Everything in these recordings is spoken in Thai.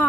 ก็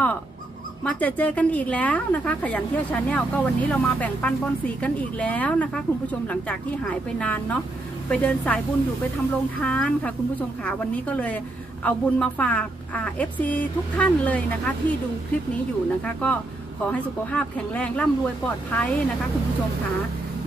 มาเจอเจอกันอีกแล้วนะคะ ขยันเที่ยว channel ก็วันนี้เรามาแบ่งปันบอนสีกันอีกแล้วนะคะ คุณผู้ชมหลังจากที่หายไปนานเนาะไปเดินสายบุญอยู่ไปทำโรงทานค่ะ คุณผู้ชมขาวันนี้ก็เลยเอาบุญมาฝากอ่า FC ทุกท่านเลยนะคะ ที่ดูคลิปนี้อยู่นะคะ ก็ขอให้สุขภาพแข็งแรงร่ำรวยปลอดภัยนะคะ คุณผู้ชมขา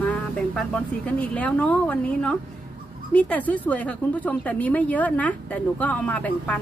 มาแบ่งปันบอนสีกันอีกแล้วเนาะวันนี้เนาะ มีแต่สวยๆค่ะคุณผู้ชมแต่มีไม่เยอะนะ แต่หนูก็เอามาแบ่งปัน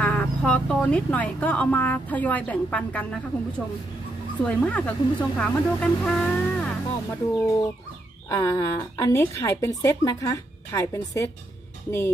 อพอโตนิดหน่อยก็เอามาทยอยแบ่งปันกันนะคะ คุณผู้ชมสวยมากค่ะคุณผู้ชมค่ะมาดูกันค่ะก็มาดูออันนี้ขายเป็นเซตนะคะ ขายเป็นเซตนี่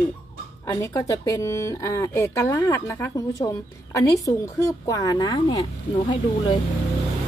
อันนี้ก็จะเป็นอเอกราชนะคะ คุณผู้ชม อันนี้สูงคืบกว่านะเนี่ยหนูให้ดูเลย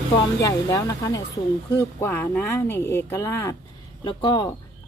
ฟอร์มใหญ่แล้วนะคะเนี่ยสูงคืบกว่านะนี่เอกราช แล้วก็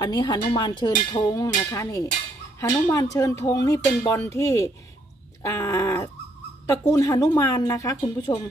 อันนี้หนุมานเชิญธงนะคะนี่หนุมานเชิญธงนี่เป็นบอลที่ตระกูลหนุมานนะคะ คุณผู้ชม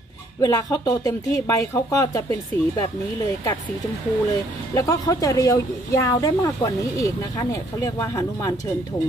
เวลาเขาโตเต็มที่ใบเขาก็จะเป็นสีแบบนี้เลยกัดสีชมพูเลย แล้วก็เขาจะเรียวยาวได้มากกว่านี้อีกนะคะ เนี่ยเขาเรียกว่าหนุมานเชิญธง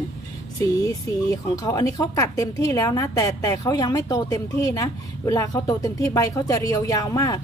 สีสีของเขาอันนี้เขากัดเต็มที่แล้วนะ แต่แต่เขายังไม่โตเต็มที่นะ เวลาเขาโตเต็มที่ใบเขาจะเรียวยาวมาก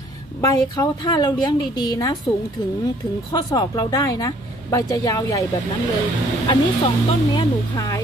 ใบเขาถ้าเราเลี้ยงดีๆ นะ สูงถึงถึงข้อศอกเราได้นะ ใบจะยาวใหญ่แบบนั้นเลย อันนี้สองต้นนี้หนูขาย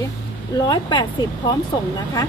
ร้อยแปดสิบพร้อมส่งนะคะ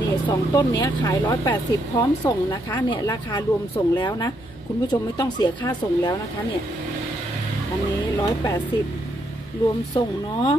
นี่สองต้นนี้ขายร้อยแปดสิบพร้อมส่งนะคะเนี่ยราคารวมส่งแล้วนะ คุณผู้ชมไม่ต้องเสียค่าส่งแล้วนะคะเนี่ยอันนี้ร้อยแปดสิบรวมส่งเนาะ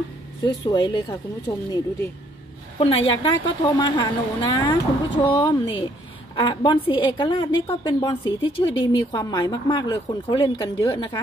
สวยๆเลยค่ะ คุณผู้ชมนี่ดูดิคนไหนอยากได้ก็โทรมาหาหนูนะ คุณผู้ชมนี่อบอลสีเอกราชนี่ก็เป็นบอลสีที่ชื่อดีมีความหมายมาก ๆ เลยคนเขาเล่นกันเยอะนะคะ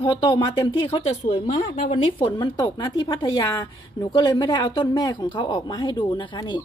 พอโตมาเต็มที่เขาจะสวยมากนะวันนี้ฝนมันตกนะที่พัทยาหนูก็เลยไม่ได้เอาต้นแม่ของเขาออกมาให้ดูนะคะนี่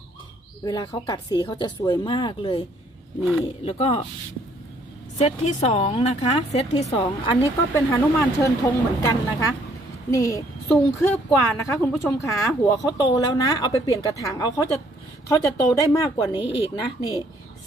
เวลาเขากัดสีเขาจะสวยมากเลย นี่ แล้วก็เซตที่สองนะคะเซตที่สองอันนี้ก็เป็นหนุมานเชิญธงเหมือนกันนะคะ นี่สูงคืบกว่านะคะ คุณผู้ชมขาหัวเขาโตแล้วนะ เอาไปเปลี่ยนกระถางเอาเขาจะเขาจะโตได้มากกว่านี้อีกนะนี่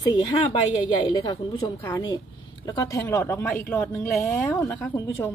สี่ห้าใบใหญ่ ๆ เลยค่ะ คุณผู้ชมขานี่ แล้วก็แทงหลอดออกมาอีกหลอดหนึ่งแล้วนะคะ คุณผู้ชม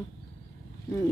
นี่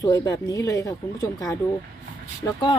สวยๆแบบนี้เลยค่ะคุณผู้ชมขาดู แล้วก็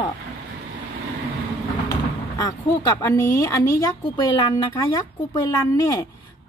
อะคู่กับอันนี้ อันนี้ยักษ์กูเปรันนะคะ ยักษ์กูเปรันเนี่ย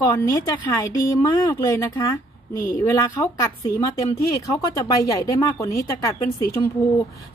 ก่อนนี้จะขายดีมากเลยนะคะ นี่ เวลาเขากัดสีมาเต็มที่เขาก็จะใบใหญ่ได้มากกว่านี้ จะกัดเป็นสีชมพู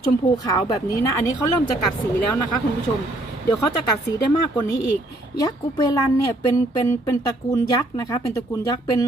ชมพูขาวแบบนี้นะ อันนี้เขาเริ่มจะกัดสีแล้วนะคะ คุณผู้ชม ดี๋ยวเขาจะกัดสีได้มากกว่านี้อีก ยักษ์กูเปรันเนี่ยเป็นเป็นเป็นตระกูลยักษ์นะคะ เป็นตระกูลยักษ์เป็น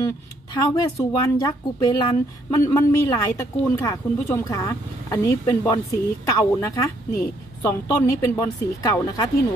ท้าวเวสสุวรรณยักษ์กูเปรันมันมันมีหลายตระกูลค่ะ คุณผู้ชมค่ะอันนี้เป็นบอลสีเก่านะคะนี่สองต้นนี้เป็นบอลสีเก่านะคะ ที่หนู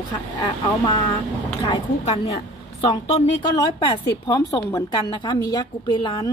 เอามาขายคู่กันเนี่ยสองต้นนี้ก็ร้อยแปดสิบพร้อมส่งเหมือนกันนะคะ มียักษ์กุเปรัน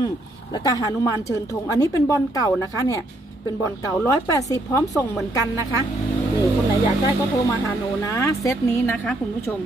แล้วก็หานุมานเชิญธงอันนี้เป็นบอลเก่านะคะเนี่ยเป็นบอลเก่าร้อยแปดสิบพร้อมส่งเหมือนกันนะคะ คนไหนอยากได้ก็โทรมาหาหนูนะ เซตนี้นะคะ คุณผู้ชม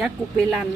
ยักษ์กุเปรัน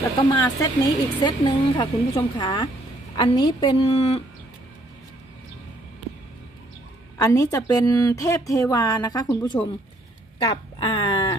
แล้วก็มาเซตนี้อีกเซตหนึ่งค่ะ คุณผู้ชมขาอันนี้เป็น อันนี้จะเป็นเทพเทวานะคะ คุณผู้ชมกับอ่า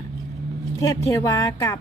เทพเทวากับ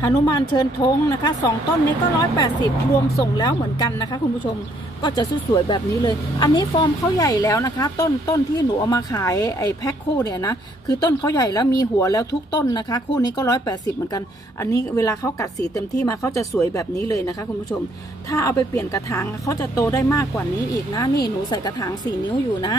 หนุมานเชิญธงนะคะสองต้นนี้ก็ร้อยแปดสิบรวมส่งแล้วเหมือนกันนะคะ คุณผู้ชม ก็จะสวยๆแบบนี้เลย อันนี้ฟอร์มเขาใหญ่แล้วนะคะ ต้นต้นที่หนูเอามาขายไอ้แพ็คคู่เนี่ยนะ คือต้นเขาใหญ่แล้วมีหัวแล้วทุกต้นนะคะ คู่นี้ก็ร้อยแปดสิบเหมือนกัน อันนี้เวลาเขากัดสีเต็มที่มาเขาจะสวยแบบนี้เลยนะคะ คุณผู้ชม ถ้าเอาไปเปลี่ยนกระถางเขาจะโตได้มากกว่านี้อีกนะ นี่หนูใส่กระถางสี่นิ้วอยู่นะ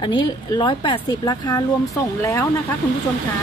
อันนี้ร้อยแปดสิบราคารวมส่งแล้วนะคะ คุณผู้ชมขา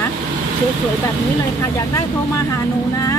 สวยๆแบบนี้เลยค่ะ อยากได้โทรมาหาหนูนะ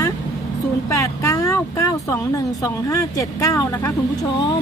0899212579 นะคะคุณผู้ชม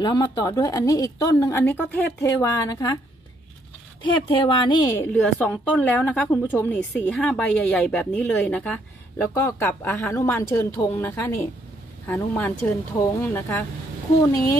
แล้วมาต่อด้วยอันนี้อีกต้นหนึ่งอันนี้ก็เทพเทวานะคะ เทพเทวานี่เหลือสองต้นแล้วนะคะ คุณผู้ชมนี่สี่ห้าใบใหญ่ ๆ แบบนี้เลยนะคะ แล้วก็กับอาหานุมานเชิญธงนะคะนี่หานุมานเชิญธงนะคะ คู่นี้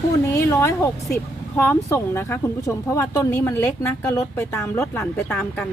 คู่นี้ร้อยหกสิบพร้อมส่งนะคะ คุณผู้ชมเพราะว่าต้นนี้มันเล็กนะก็ลดไปตามลดหลั่นไปตามกัน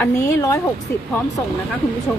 อันนี้ร้อยหกสิบพร้อมส่งนะคะ คุณผู้ชม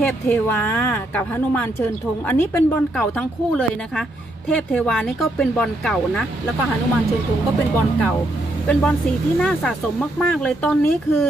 ทพเทวากับหนุมานเชิญธง อันนี้เป็นบอลเก่าทั้งคู่เลยนะคะ เทพเทวานี่ก็เป็นบอลเก่านะ แล้วก็หนุมานเชิญธงก็เป็นบอลเก่า เป็นบอลสีที่น่าสะสมมากๆ เลยตอนนี้คือ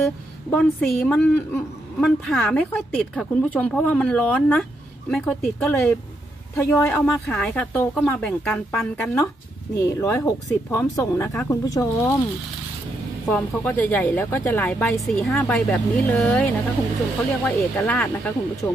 บอลสีมันมันผ่าไม่ค่อยติดค่ะคุณผู้ชม เพราะว่ามันร้อนนะ ไม่ค่อยติดก็เลยทยอยเอามาขายค่ะ โตก็มาแบ่งกันปันกันเนาะนี่ร้อยหกสิบพร้อมส่งนะคะ คุณผู้ชม ฟอร์มเขาก็จะใหญ่แล้วก็จะหลายใบสี่ห้าใบแบบนี้เลยนะคะคุณผู้ชมเขาเรียกว่าเอกราชนะคะคุณผู้ชม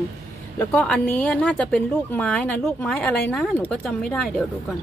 แล้วก็อันนี้น่าจะเป็นลูกไม้นะลูกไม้อะไรนะหนูก็จำไม่ได้เดี๋ยวดูก่อน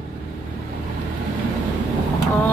อ๋อ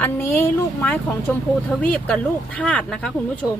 อันนี้ลูกไม้ของชมพูทวีปกับลูกธาตุนะคะ คุณผู้ชม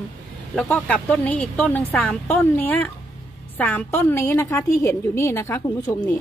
แล้วก็กับต้นนี้อีกต้นหนึ่งสามต้นเนี้ยสามต้นนี้นะคะ ที่เห็นอยู่นี่นะคะ คุณผู้ชมนี่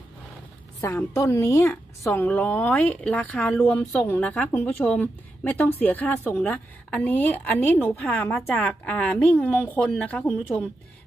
สามต้นนี้สองร้อยราคารวมส่งนะคะ คุณผู้ชมไม่ต้องเสียค่าส่งล้วอันนี้อันนี้หนูพามาจากอ่ามิ่งมงคลนะคะ คุณผู้ชม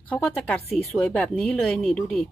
เขาก็จะกัดสีสวยแบบนี้เลยนี่ดูดิ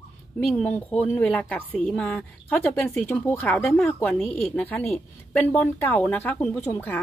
มิ่งมงคลเวลากัดสีมาเขาจะเป็นสีชมพูขาวได้มากกว่านี้อีกนะคะ นี่ เป็นบอลเก่านะคะ คุณผู้ชมคะ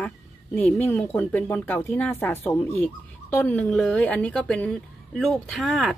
นี่มิ่งมงคลเป็นบอลเก่าที่น่าสะสมอีก ต้นหนึ่งเลย อันนี้ก็เป็นลูกธาตุ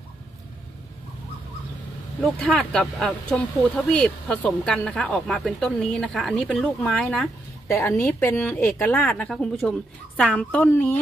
ลูกธาตุกับชมพูทวีปผสมกันนะคะ ออกมาเป็นต้นนี้นะคะ อันนี้เป็นลูกไม้นะ แต่อันนี้เป็นเอกราชนะคะ คุณผู้ชมสามต้นนี้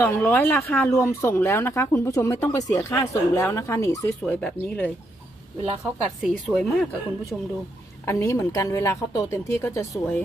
สองร้อยราคารวมส่งแล้วนะคะ คุณผู้ชมไม่ต้องไปเสียค่าส่งแล้วนะคะนี่สวยๆแบบนี้เลย เวลาเขากัดสีสวยมากค่ะคุณผู้ชมดู อันนี้เหมือนกันเวลาเขาโตเต็มที่ก็จะสวย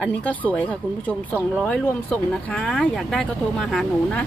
อันนี้ก็สวยค่ะคุณผู้ชมสองร้อยรวมส่งนะคะ อยากได้ก็โทรมาหาหนูนะ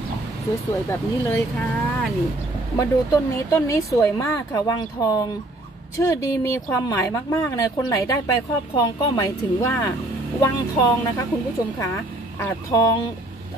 สวยๆแบบนี้เลยค่ะนี่ มาดูต้นนี้ต้นนี้สวยมากค่ะ วังทอง ชื่อดีมีความหมายมากๆนะคนไหนได้ไปครอบครองก็หมายถึงว่า วังทองนะคะ คุณผู้ชมคะอ่าทอง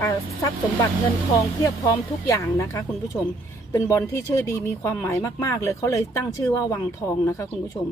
อทรัพย์สมบัติเงินทองเพียบพร้อมทุกอย่างนะคะ คุณผู้ชม เป็นบอลที่ชื่อดีมีความหมายมาก ๆ เลยเขาเลยตั้งชื่อว่าวังทองนะคะ คุณผู้ชม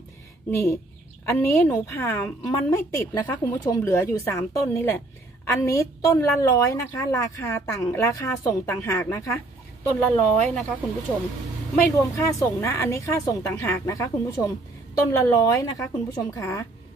นี่ อันนี้หนูผ่ามันไม่ติดนะคะ คุณผู้ชมเหลืออยู่สามต้นนี่แหละ อันนี้ต้นละร้อยนะคะ ราคาต่างราคาส่งต่างหากนะคะ ต้นละร้อยนะคะ คุณผู้ชม ไม่รวมค่าส่งนะ อันนี้ค่าส่งต่างหากนะคะ คุณผู้ชม ต้นละร้อยนะคะ คุณผู้ชมคะ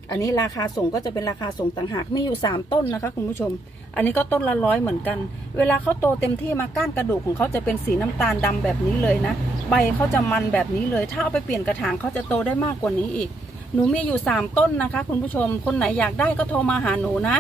อันนี้ราคาส่งก็จะเป็นราคาส่งต่างหากมีอยู่สามต้นนะคะ คุณผู้ชม อันนี้ก็ต้นละร้อยเหมือนกัน เวลาเขาโตเต็มที่มาก้านกระดูกของเขาจะเป็นสีน้ำตาลดำแบบนี้เลยนะ ใบเขาจะมันแบบนี้เลย ถ้าเอาไปเปลี่ยนกระถางเขาจะโตได้มากกว่านี้อีก หนูมีอยู่ 3 ต้นนะคะ คุณผู้ชม คนไหนอยากได้ก็โทรมาหาหนูนะ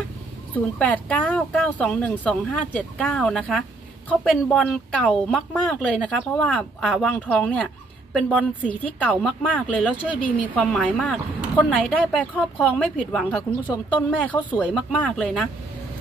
0899212579 นะคะ เขาเป็นบอลเก่ามาก ๆเลยนะคะ เพราะว่าอ่าวังทองเนี่ยเป็นบอลสีที่เก่ามากๆเลยแล้วชื่อดีมีความหมายมาก คนไหนได้ไปครอบครองไม่ผิดหวังค่ะ คุณผู้ชมต้นแม่เขาสวยมากๆเลยนะ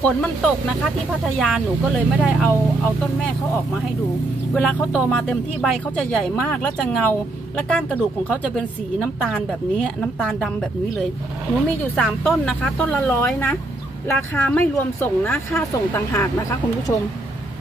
ฝนมันตกนะคะที่พัทยาหนูก็เลยไม่ได้เอาเอาต้นแม่เขาออกมาให้ดู เวลาเขาโตมาเต็มที่ใบเขาจะใหญ่มากและจะเงา และก้านกระดูกของเขาจะเป็นสีน้ำตาลแบบนี้ น้ำตาลดำแบบนี้เลย หนูมีอยู่สามต้นนะคะ ต้นละร้อยนะ ราคาไม่รวมส่งนะค่าส่งต่างหากนะคะ คุณผู้ชม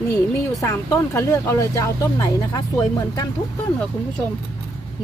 นี่มีอยู่สามต้นค่ะเลือกเอาเลยจะเอาต้นไหนนะคะ สวยเหมือนกันทุกต้นค่ะคุณผู้ชม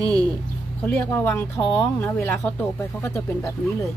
นี่เขาเรียกว่าวังท้องนะ เวลาเขาโตไปเขาก็จะเป็นแบบนี้เลย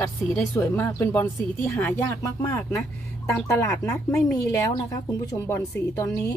กัดสีได้สวยมากเป็นบอลสีที่หายากมากๆนะ ตามตลาดนัดไม่มีแล้วนะคะ คุณผู้ชมบอลสีตอนนี้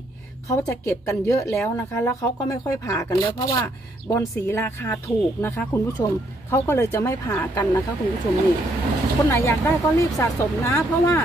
เขาจะเก็บกันเยอะแล้วนะคะ แล้วเขาก็ไม่ค่อยผ่ากันแล้ว เพราะว่าบอลสีราคาถูกนะคะ คุณผู้ชมเขาก็เลยจะไม่ผ่ากันนะคะ คุณผู้ชมนี่คนไหนอยากได้ก็รีบสะสมนะ เพราะว่า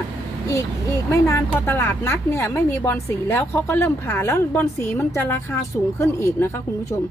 อีกอีกไม่นานพอตลาดนัดเนี่ยไม่มีบอลสีแล้วเขาก็เริ่มผ่าแล้วบอลสีมันจะราคาสูงขึ้นอีกนะคะ คุณผู้ชม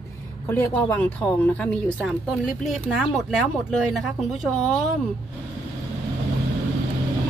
เขาเรียกว่าวังทองนะคะ มีอยู่สามต้นรีบๆนะหมดแล้วหมดเลยนะคะ คุณผู้ชม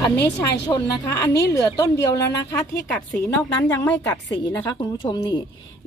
อันนี้ชายชนนะคะ อันนี้เหลือต้นเดียวแล้วนะคะ ที่กัดสีนอกนั้นยังไม่กัดสีนะคะ คุณผู้ชมนี่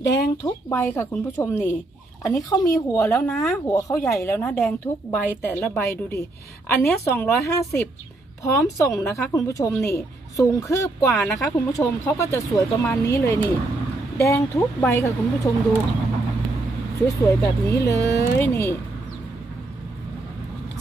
แดงทุกใบค่ะ คุณผู้ชมนี่อันนี้เขามีหัวแล้วนะ หัวเขาใหญ่แล้วนะ แดงทุกใบแต่ละใบดูดิ อันนี้สองร้อยห้าสิบ พร้อมส่งนะคะ คุณผู้ชมนี่ สูงคืบกว่านะคะ คุณผู้ชมเขาก็จะสวยประมาณนี้เลยนี่ แดงทุกใบค่ะคุณผู้ชมดู สวยๆแบบนี้เลยนี่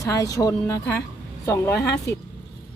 ชายชนนะคะ 250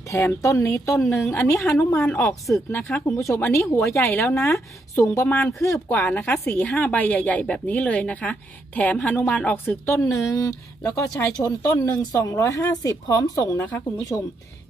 แถมต้นนี้ต้นหนึ่งอันนี้หนุมานออกศึกนะคะ คุณผู้ชมอันนี้หัวใหญ่แล้วนะ สูงประมาณคืบกว่านะคะสี่ห้าใบใหญ่ ๆ แบบนี้เลยนะคะ แถมหนุมานออกศึกต้นหนึ่งแล้วก็ชายชนต้นหนึ่งสองร้อยห้าสิบพร้อมส่งนะคะ คุณผู้ชม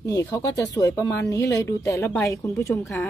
นี่เขาก็จะสวยประมาณนี้เลยดูแต่ละใบคุณผู้ชมคะ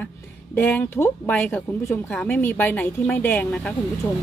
แดงทุกใบค่ะคุณผู้ชมคะไม่มีใบไหนที่ไม่แดงนะคะ คุณผู้ชม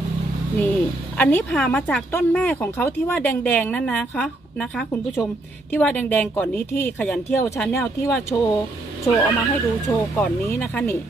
นี่ อันนี้ผ่ามาจากต้นแม่ของเขาที่ว่าแดงๆนั่นนะคะนะคะ คุณผู้ชมที่ว่าแดงๆก่อนนี้ที่ขยันเที่ยวชาแนลที่ว่าโชว์โชว์เอามาให้ดูโชว์ก่อนนี้นะคะ นี่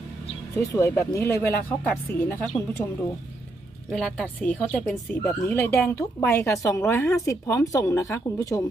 สวยๆแบบนี้เลยเวลาเขากัดสีนะคะ คุณผู้ชมดู เวลากัดสีเขาจะเป็นสีแบบนี้เลยแดงทุกใบค่ะ 250 พร้อมส่งนะคะ คุณผู้ชม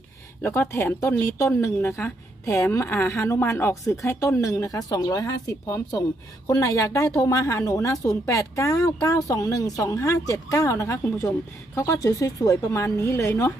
แล้วก็แถมต้นนี้ต้นหนึ่งนะคะ แถมอ่าฮานุมานออกศึกให้ต้นหนึ่งนะคะ 250 พร้อมส่ง คนไหนอยากได้โทรมาหาหนูนะ 0899212579 นะคะ คุณผู้ชมเขาก็สวยๆประมาณนี้เลยเนาะ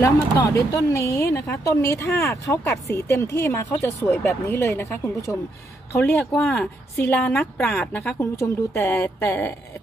แล้วมาต่อด้วยต้นนี้นะคะ ต้นนี้ถ้าเขากัดสีเต็มที่มาเขาจะสวยแบบนี้เลยนะคะ คุณผู้ชมเขาเรียกว่าศิลานักปราดนะคะ คุณผู้ชมดูแต่แต่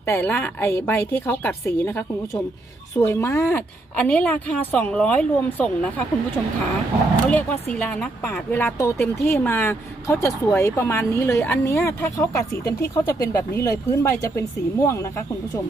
แต่ละไอใบที่เขากัดสีนะคะ คุณผู้ชมสวยมาก อันนี้ราคา 200 รวมส่งนะคะ คุณผู้ชมคะเขาเรียกว่าศิลานักปราดเวลาโตเต็มที่มาเขาจะสวยประมาณนี้เลย อันนี้ถ้าเขากัดสีเต็มที่เขาจะเป็นแบบนี้เลย พื้นใบจะเป็นสีม่วงนะคะ คุณผู้ชม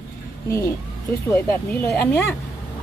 นี่สวยๆแบบนี้เลย อันเนี้ย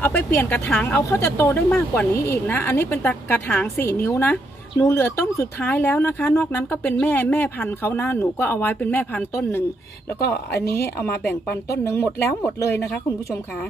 เอาไปเปลี่ยนกระถางเอาเขาจะโตได้มากกว่านี้อีกนะ อันนี้เป็นกระถางสี่นิ้วนะหนูเหลือต้นสุดท้ายแล้วนะคะ นอกนั้นก็เป็นแม่แม่พันธุ์เขานะหนูก็เอาไว้เป็นแม่พันธุ์ต้นหนึ่งแล้วก็อันนี้เอามาแบ่งปันต้นหนึ่งหมดแล้วหมดเลยนะคะ คุณผู้ชมคะ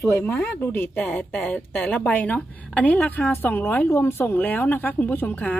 สวยมากดูดิแต่แต่แต่ละใบเนาะอันนี้ราคา 200 รวมส่งแล้วนะคะ คุณผู้ชมคะ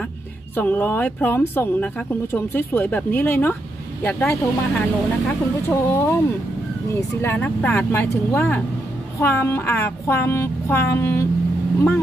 200 พร้อมส่งนะคะ คุณผู้ชมสวยๆแบบนี้เลยเนาะอยากได้โทรมาหาหนูนะคะ คุณผู้ชม นี่ศิลานักปราชญ์หมายถึงว่า ความอ่าความความมั่ง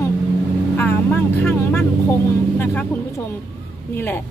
อ่ามั่งคั่งมั่นคงนะคะ คุณผู้ชมนี่แหละ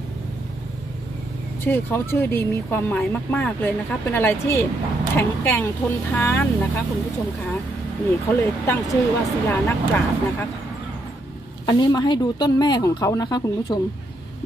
ชื่อเขาชื่อดีมีความหมายมาก ๆเลยนะคะ เป็นอะไรที่แข็งแกร่งทนทานนะคะ คุณผู้ชมคะนี่เขาเลยตั้งชื่อว่าศิลานักปราชญ์นะคะ อันนี้มาให้ดูต้นแม่ของเขานะคะ คุณผู้ชม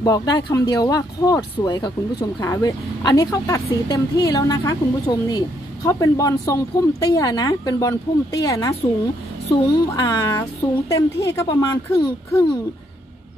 บอกได้คำเดียวว่าโคตรสวยค่ะคุณผู้ชมขาเวอันนี้เขากัดสีเต็มที่แล้วนะคะ คุณผู้ชมนี่ เขาเป็นบอลทรงพุ่มเตี้ยนะ เป็นบอลพุ่มเตี้ยนะ สูงสูงอ่าสูงเต็มที่ก็ประมาณครึ่งครึ่ง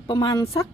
ประมาณสัก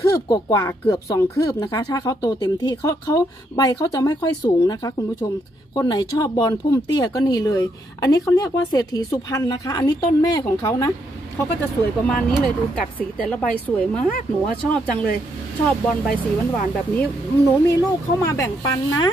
คืบกว่าๆเกือบสองคืบนะคะ ถ้าเขาโตเต็มที่เขาเขาใบเขาจะไม่ค่อยสูงนะคะ คุณผู้ชม คนไหนชอบบอลพุ่มเตี้ยก็นี่เลย อันนี้เขาเรียกว่าเศรษฐีสุพรรณนะคะ อันนี้ต้นแม่ของเขานะเขาก็จะสวยประมาณนี้เลยดูกัดสีแต่ละใบสวยมากหนูชอบจังเลย ชอบบอลใบสีหวานๆแบบนี้ หนูมีลูกเข้ามาแบ่งปันนะ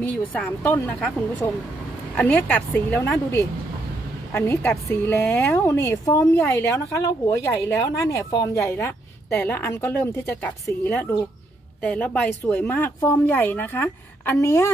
มีอยู่สามต้นนะคะ คุณผู้ชม อันนี้กัดสีแล้วนะดูดิ อันนี้กัดสีแล้วนี่ฟอร์มใหญ่แล้วนะคะแล้วหัวใหญ่แล้วนะเนี่ยฟอร์มใหญ่ละแต่ละอันก็เริ่มที่จะกัดสีแล้วดู แต่ละใบสวยมากฟอร์มใหญ่นะคะ อันเนี้ย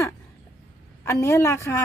อันเนี้ยราคา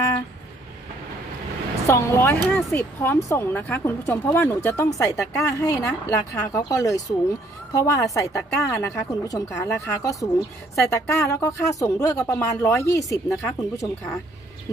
250 พร้อมส่งนะคะ คุณผู้ชมเพราะว่าหนูจะต้องใส่ตะกร้าให้นะ ราคาเขาก็เลยสูง เพราะว่าใส่ตะกร้านะคะ คุณผู้ชมคะราคาก็สูง ใส่ตะกร้าแล้วก็ค่าส่งด้วยก็ประมาณ 120 นะคะ คุณผู้ชมคะ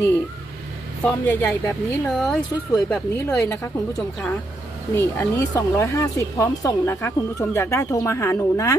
นี่ฟอร์มใหญ่ ๆ แบบนี้เลยสวยๆแบบนี้เลยนะคะ คุณผู้ชมคะนี่อันนี้ 250 พร้อมส่งนะคะ คุณผู้ชมอยากได้โทรมาหาหนูนะ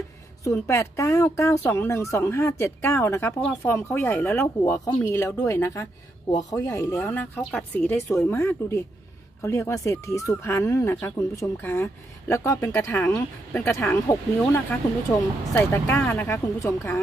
0899212579 นะคะ เพราะว่าฟอร์มเขาใหญ่แล้วแล้วหัวเขามีแล้วด้วยนะคะ หัวเขาใหญ่แล้วนะเขากัดสีได้สวยมากดูดิเขาเรียกว่าเศรษฐีสุพรรณนะคะ คุณผู้ชมคะ แล้วก็เป็นกระถางเป็นกระถาง 6 นิ้วนะคะ คุณผู้ชมใส่ตะกร้านะคะ คุณผู้ชมคะ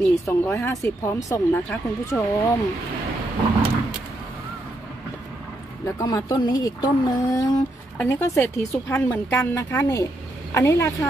นี่ 250 พร้อมส่งนะคะ คุณผู้ชม แล้วก็มาต้นนี้อีกต้นหนึ่งอันนี้ก็เศรษฐีสุพรรณเหมือนกันนะคะนี่อันนี้ราคา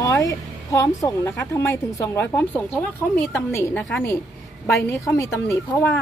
200 พร้อมส่งนะคะทำไมถึง 200 พร้อมส่ง เพราะว่าเขามีตำหนินะคะนี่ใบนี้เขามีตำหนิเพราะว่า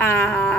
อ่า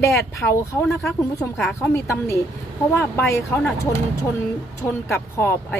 แดดเผาเขานะคะ คุณผู้ชมค่ะเขามีตำหนิ เพราะว่าใบเขาน่ะชนชนชนกับขอบไอ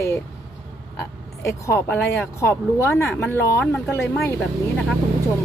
ไอขอบอะไรอะขอบรั้วน่ะ มันร้อนมันก็เลยไหม้แบบนี้นะคะ คุณผู้ชม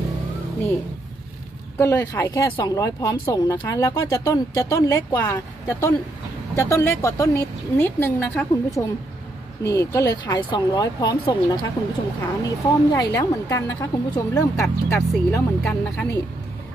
นี่ก็เลยขายแค่ 200 พร้อมส่งนะคะ แล้วก็จะต้นจะต้นเล็กกว่าจะต้นจะต้นเล็กกว่าต้นนิดนิดนึงนะคะ คุณผู้ชม นี่ก็เลยขาย 200 พร้อมส่งนะคะ คุณผู้ชมขานี่ฟอร์มใหญ่แล้วเหมือนกันนะคะ คุณผู้ชมเริ่มกัดกัดสีแล้วเหมือนกันนะคะนี่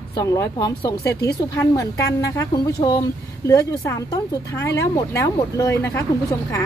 200 พร้อมส่งเศรษฐีสุพรรณเหมือนกันนะคะ คุณผู้ชม เหลืออยู่ 3 ต้นสุดท้ายแล้วหมดแล้วหมดเลยนะคะ คุณผู้ชมขา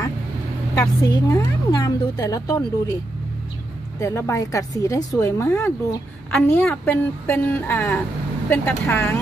กัดสีงามงามดูแต่ละต้นดูดิแต่ละใบกัดสีได้สวยมากดู อันนี้เป็นเป็นอ่าเป็นกระถาง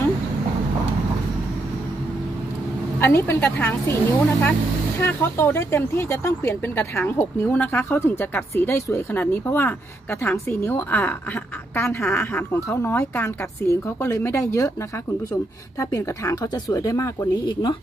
อันนี้เป็นกระถางสี่นิ้วนะคะ ถ้าเขาโตได้เต็มที่จะต้องเปลี่ยนเป็นกระถางหกนิ้วนะคะ เขาถึงจะกัดสีได้สวยขนาดนี้ เพราะว่ากระถางสี่นิ้วอ่าการหาอาหารของเขาน้อย การกัดสีของเขาก็เลยไม่ได้เยอะนะคะ คุณผู้ชม ถ้าเปลี่ยนกระถางเขาจะสวยได้มากกว่านี้อีกเนาะ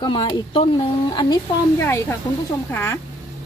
ก็มาอีกต้นหนึ่ง อันนี้ฟอร์มใหญ่ค่ะ คุณผู้ชมคะ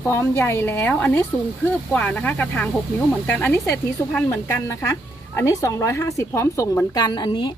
ฟอร์มใหญ่แล้ว อันนี้สูงคืบกว่านะคะ กระถางหกนิ้วเหมือนกัน อันนี้เศรษฐีสุพรรณเหมือนกันนะคะ อันนี้ 250 พร้อมส่งเหมือนกัน อันนี้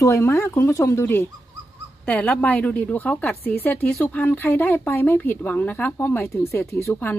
สวยมากคุณผู้ชมดูดิ แต่ละใบดูดิดูเขากัดสีเศรษฐีสุพรรณใครได้ไปไม่ผิดหวังนะคะ เพราะหมายถึงเศรษฐีสุพรรณ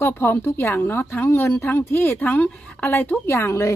ก็พร้อมทุกอย่างเนาะทั้งเงินทั้งที่ทั้งอะไรทุกอย่างเลย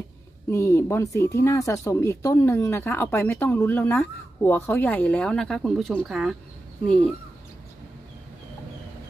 นี่บอนสีที่น่าสะสมอีกต้นหนึ่งนะคะ เอาไปไม่ต้องลุ้นแล้วนะ หัวเขาใหญ่แล้วนะคะ คุณผู้ชมคะนี่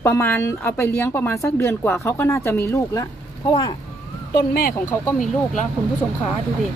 ประมาณเอาไปเลี้ยงประมาณสักเดือนกว่าเขาก็น่าจะมีลูกแล้วเพราะว่าต้นแม่ของเขาก็มีลูกแล้ว คุณผู้ชมคะดูดิ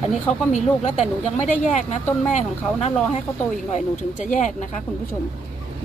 อันนี้เขาก็มีลูกแล้วแต่หนูยังไม่ได้แยกนะ ต้นแม่ของเขานะรอให้เขาโตอีกหน่อยหนูถึงจะแยกนะคะ คุณผู้ชม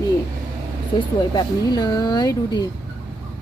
นี่สวยๆแบบนี้เลยดูดิ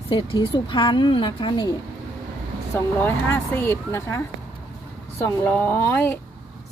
เศรษฐีสุพรรณนะคะนี่สองร้อยห้าสิบนะคะสองร้อย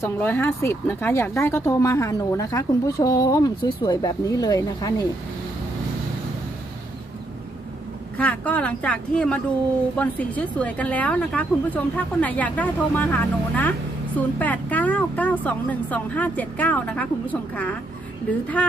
สองร้อยห้าสิบนะคะ อยากได้ก็โทรมาหาหนูนะคะ คุณผู้ชมสวยๆแบบนี้เลยนะคะนี่ ค่ะ ก็หลังจากที่มาดูบอลสีสวยๆกันแล้วนะคะ คุณผู้ชมถ้าคนไหนอยากได้โทรมาหาหนูนะ 0899212579 นะคะ คุณผู้ชมคะหรือถ้า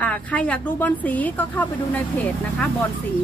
อ่าใครอยากดูบอนสีก็เข้าไปดูในเพจนะคะ บอนสี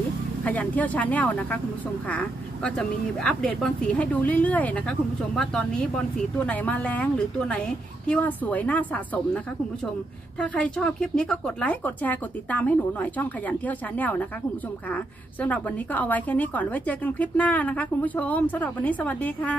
ขยันเที่ยว channel นะคะคุณผู้ชมคะก็จะมีอัปเดตบอนสีให้ดูเรื่อยๆนะคะคุณผู้ชมว่าตอนนี้บอนสีตัวไหนมาแรงหรือตัวไหนที่ว่าสวยน่าสะสมนะคะคุณผู้ชม ถ้าใครชอบคลิปนี้ก็กดไลค์กดแชร์กดติดตามให้หนูหน่อยช่องขยันเที่ยว channel นะคะคุณผู้ชมคะสำหรับวันนี้ก็เอาไว้แค่นี้ก่อนไว้เจอกันคลิปหน้านะคะ คุณผู้ชมสำหรับวันนี้สวัสดีค่ะ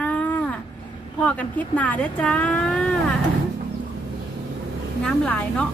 พอกันคลิปหน้าเด้อจ้างามหลายเนาะ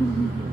Mm-hmm.